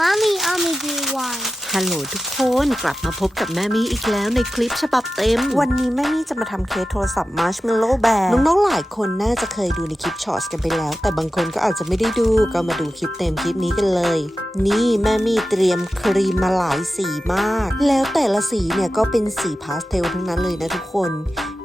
Mommy, Mommy, do one. ฮัลโหลทุกคนกลับมาพบกับแม่มี่อีกแล้วในคลิปฉบับเต็ม วันนี้แม่มี่จะมาทำเคสโทรศัพท์ Marshmallow Bear น้องๆหลายคนน่าจะเคยดูในคลิปช็อตกันไปแล้ว แต่บางคนก็อาจจะไม่ได้ดูก็มาดูคลิปเต็มคลิปนี้กันเลย นี่แม่มี่เตรียมครีมมาหลายสีมาก แล้วแต่ละสีเนี่ยก็เป็นสีพาสเทลทั้งนั้นเลยนะทุกคน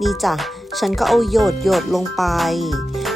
นี่จ้ะฉันก็เอาหยดหยดลงไป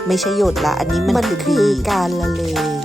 ไม่ใช่หยดละอันนี้มันคือการละเลง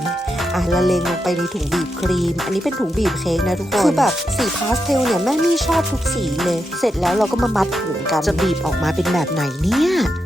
อะละเลงลงไปในถุงบีบครีม อันนี้เป็นถุงบีบเค้กนะทุกคน คือแบบสีพาสเทลเนี่ยแม่มี่ชอบทุกสีเลย เสร็จแล้วเราก็มามัดถุงกัน จะบีบออกมาเป็นแบบไหนเนี่ยอะ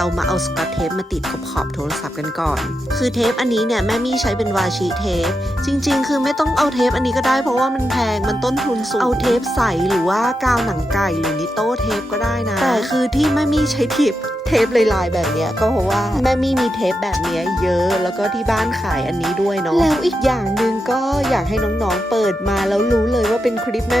เรามาเอาสกอตเทปมาติดขอบขอบๆโทรศัพท์กันก่อน คือเทปอันนี้เนี่ยแม่มี่ใช้เป็นวาชิเทป จริง ๆ คือไม่ต้องเอาเทปอันนี้ก็ได้เพราะว่ามันแพงมันต้นทุนสูงเอาเทปใสหรือว่ากาวหนังไก่หรือนิโต้เทปก็ได้นะ แต่คือที่แม่มี่ใช้เทปเทปลายๆแบบเนี้ยก็เพราะว่าแม่มี่มีเทปแบบเนี้ยเยอะแล้วก็ที่บ้านขายอันนี้ด้วยเนาะแล้วอีกอย่างหนึ่งก็อยากให้น้องๆเปิดมาแล้วรู้เลยว่าเป็นคลิปแม่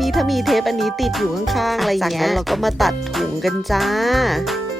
มี่ถ้ามีเทปอันนี้ติดอยู่ข้างๆอะไรอย่างเงี้ยเราก็มาตัดถุงกันจ้า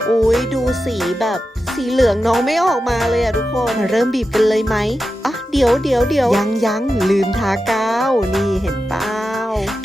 อุ้ยดูสีแบบสีเหลืองน้องไม่ออกมาเลยอะทุกคนมาเริ่มบีบกันเลยไหมอะเดี๋ยวเดี๋ยวเดี๋ยวยังยังลืมทากาวนี่เห็นเปล่า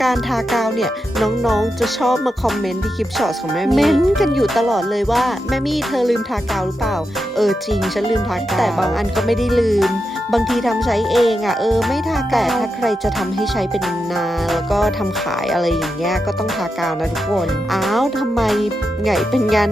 การทากาวเนี่ยน้องๆจะชอบมาคอมเมนต์ที่คลิปช็อตของแม่มี่เม้นกันอยู่ตลอดเลยว่าแม่มี่เธอลืมทากาวหรือเปล่า เออจริงฉันลืมทากาวแต่บางอันก็ไม่ได้ลืม บางทีทำใช้เองอะ่ะเออไม่ทากาวแต่ถ้าใครจะทำให้ใช้เป็นนานๆแล้วก็ทำขายอะไรอย่างเงี้ยก็ต้องทากาวนะทุกคนอ้าวทำไมไงเป็นงั้น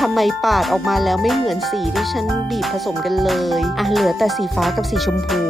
ทำไมปาดออกมาแล้วไม่เหมือนสีที่ฉันบีบผสมกันเลย อะเหลือแต่สีฟ้ากับสีชมพู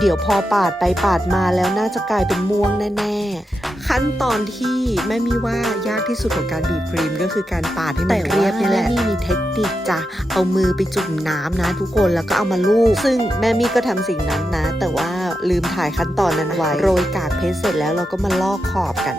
เดี๋ยวพอปาดไปปาดมาแล้วน่าจะกลายเป็นม่วงแน่ ๆ ขั้นตอนที่แม่มีว่ายากที่สุดของการบีบครีมก็คือการปาดให้มันเรียบนี่แหละแม่มีมีเทคนิคจ้ะเอามือไปจุ่มน้ำนะทุกคนแล้วก็เอามาลูบซึ่งแม่มี่ก็ทำสิ่งนั้นนะ แต่ว่าลืมถ่ายขั้นตอนนั้นไว้โรยกากเพชรเสร็จแล้วเราก็มาลอกขอบกัน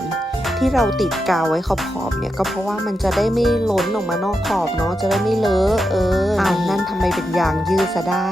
ที่เราติดกาวไว้ขอบขอบๆเนี่ยก็เพราะว่ามันจะได้ไม่ล้นออกมานอกขอบเนาะจะได้ไม่เลอะเอออ้าวนั่นทำไมเป็นยางยืดซะได้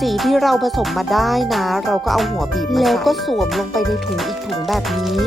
สีที่เราผสมมาได้นะ เราก็เอาหัวบีบมาแล้วก็สวมลงไปในถุงอีกถุงแบบนี้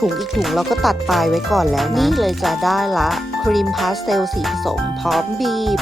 ถุงอีกถุงเราก็ตัดปลายไว้ก่อนแล้วนะ นี่เลยจะได้ละ ครีมพาสเทลสีผสมพร้อมบีบ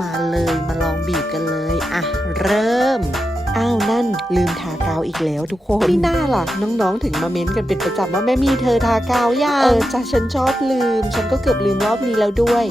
มาเลยมาลองบีบกันเลย อะ เริ่ม อ้าวนั่น ลืมทากาวอีกแล้วทุกคนไม่น่าล่ะน้องๆ ถึงมาเม้นกันเป็นประจำว่าแม่มีเธอทากาวยังเออจ้ะฉันชอบลืม ฉันก็เกือบลืมรอบนี้แล้วด้วย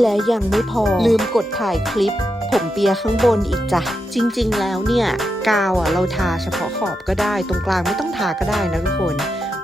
และยังไม่พอลืมกดถ่ายคลิป ผมเปียข้างบนอีกจ้ะจริง ๆ แล้วเนี่ย กาวอะเราทาเฉพาะขอบก็ได้ ตรงกลางไม่ต้องทาก็ได้นะทุกคน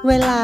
เวลา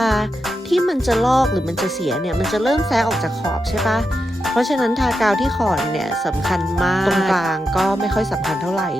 ที่มันจะลอกหรือมันจะเสียเนี่ยมันจะเริ่มแซะออกจากขอบใช่ปะเพราะฉะนั้นทากาวที่ขอบเนี่ยสำคัญมากตรงกลางก็ไม่ค่อยสำคัญเท่าไหร่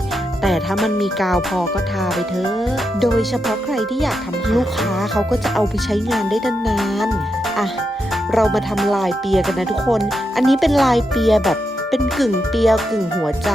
แต่ถ้ามันมีกาวพอก็ทาไปเถอะโดยเฉพาะใครที่อยากทำลูกค้าเขาก็จะเอาไปใช้งานได้นานๆอะเรามาทำลายเปียกันนะทุกคน อันนี้เป็นลายเปียแบบ เป็นกึ่งเปียกึ่งหัวใจ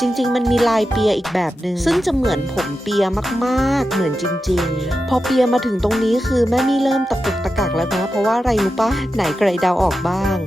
จริง ๆ มันมีลายเปียอีกแบบหนึ่งซึ่งจะเหมือนผมเปียมากๆ เหมือนจริง ๆ พอเปียมาถึงตรงนี้คือแม่มี่เริ่มตะกุกตะกักแล้วนะ เพราะว่าอะไรรู้ปะไหนใครเดาออกบ้าง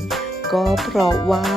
ก็เพราะว่า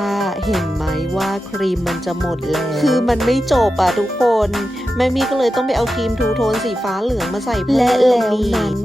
เห็นไหมว่าครีมมันจะหมดแล้ว คือมันไม่จบอะทุกคน แม่มี่ก็เลยต้องไปเอาครีมทูโทนสีฟ้าเหลืองมาใส่เพิ่มและแล้วนี้นั้น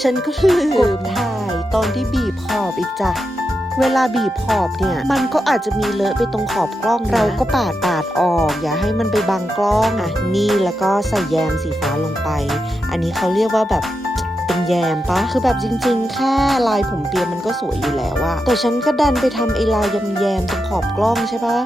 ฉันก็ลืมกดถ่ายตอนที่บีบขอบอีกจ้ะ เวลาบีบขอบเนี่ย มันก็อาจจะมีเลอะไปตรงขอบกล้องนะเราก็ปาดปาดออก อย่าให้มันไปบังกล้องอะนี่แล้วก็ใส่แยมสีฟ้าลงไป อันนี้เขาเรียกว่าแบบเป็นแยมปะคือแบบจริง ๆ แค่ลายผมเปียมันก็สวยอยู่แล้วอะแต่ฉันก็ดันไปทำไอ้ลายแยมๆตรงขอบกล้องใช่ปะ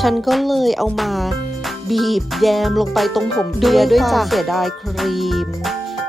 ฉันก็เลยเอามาบีบแยมลงไปตรงผมเปียด้วยจ้ะเสียดายครีม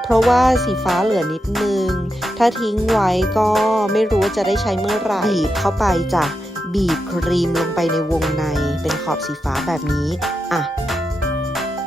เพราะว่าสีฟ้าเหลือนิดนึง ถ้าทิ้งไว้ก็ไม่รู้ว่าจะได้ใช้เมื่อไหร่บีบเข้าไปจ้ะบีบครีมลงไปในวงในเป็นขอบสีฟ้าแบบนี้อะ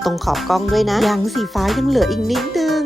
ตรงขอบกล้องด้วยนะ ยังสีฟ้ายังเหลืออีกนิดนึง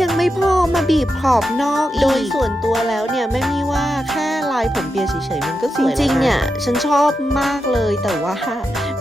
ยังไม่พอมาบีบขอบนอกอีก โดยส่วนตัวแล้วเนี่ยไม่มีว่าแค่ลายผมเปียเฉยๆมันก็สวยจริงๆเนี่ยฉันชอบมากเลยแต่ว่า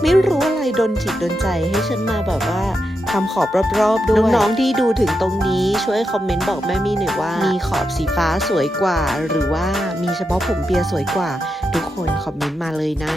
ไม่รู้อะไรดนจิตดนใจให้ฉันมาแบบว่า ทำขอบรอบๆด้วย น้องๆที่ดูถึงตรงนี้ช่วยคอมเมนต์บอกแม่มี่หน่อยว่า มีขอบสีฟ้าสวยกว่า หรือว่ามีเฉพาะผมเปียสวยกว่า ทุกคนคอมเมนต์มาเลยนะ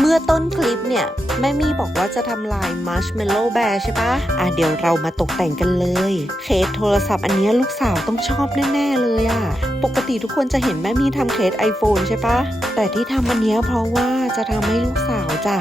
เมื่อต้นคลิปเนี่ย แม่มี่บอกว่าจะทำลายมัชเมลโล่แบร์ใช่ปะอะเดี๋ยวเรามาตกแต่งกันเลย เคสโทรศัพท์อันเนี้ยลูกสาวต้องชอบแน่ๆเลยอะ่ะ ปกติทุกคนจะเห็นแม่มี่ทำเคส iPhone ใช่ปะแต่ที่ทำอันเนี้ยเพราะว่าจะทำให้ลูกสาวจ้ะ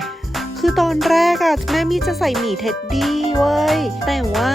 คือตอนแรกอะแม่มี่จะใส่หมีเท็ดดี้เว้ย แต่ว่า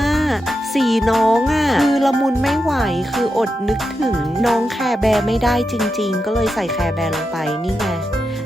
สีน้องอะ่ะคือละมุนไม่ไหวคืออดนึกถึงน้องแคร์แบร์ไม่ได้จริง ๆ ก็เลยใส่แคร์แบร์ลงไปนี่ไง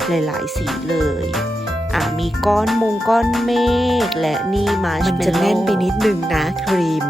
หลายๆสีเลยอะมีก้อนมงก้อนเมฆและนี่มาร์ชมันเมลจะโล่แน่นไปนิดนึงนะครีม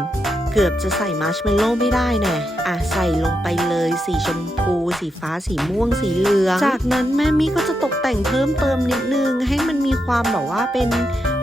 เกือบจะใส่มาร์ชเมลโล่ไม่ได้แน่อะใส่ลงไปเลยสีชมพู สีฟ้าสีม่วงสีเหลือง จากนั้นแม่มี่ก็จะตกแต่งเพิ่มเติมนิดนึง ให้มันมีความแบบว่าเป็น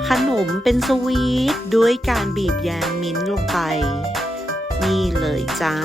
ขนมเป็นสวีทด้วยการบีบแยมมิ้นท์ลงไป นี่เลยจ้า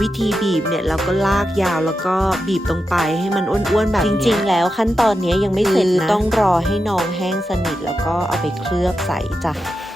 วิธีบีบเนี่ยเราก็ลากยาวแล้วก็บีบตรงไปให้มันอ้วนๆแบบจเนี้ยริง ๆ แล้วขั้นตอนเนี้ยยังไม่เสร็จคือนะต้องรอให้น้องแห้งสนิทแล้วก็เอาไปเคลือบใส่จ้ะ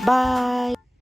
บาย